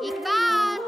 Iqbal!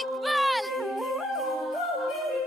Iqbal!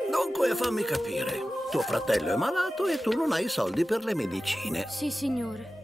Dunque, fammi capire. Tuo fratello è malato e tu non hai soldi per le medicine. Sì, signore.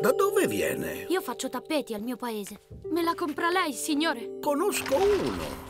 Da dove viene? Io faccio tappeti al mio paese. Me la compra lei, signore? Conosco uno.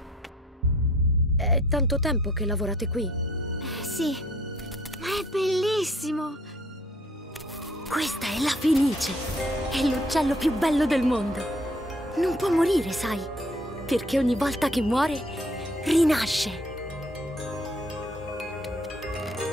È tanto tempo che lavorate qui. Eh, sì, ma è bellissimo. Questa è la fenice. È l'uccello più bello del mondo. Non può morire, sai? Perché ogni volta che muore, rinasce.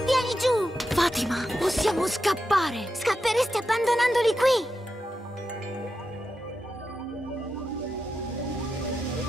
Vieni giù! Fatima, possiamo scappare! Scapperesti abbandonandoli qui!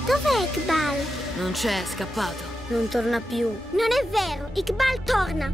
Dov'è Iqbal? Non c'è, è scappato. Non torna più. Non è vero, Iqbal torna.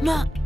Ma...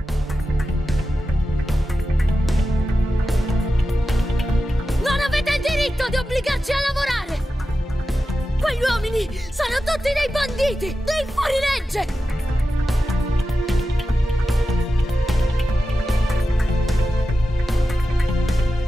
Quegli uomini sono tutti dei banditi, dei fuorilegge!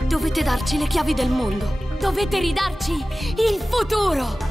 Dovete darci le chiavi del mondo. Dovete ridarci il futuro.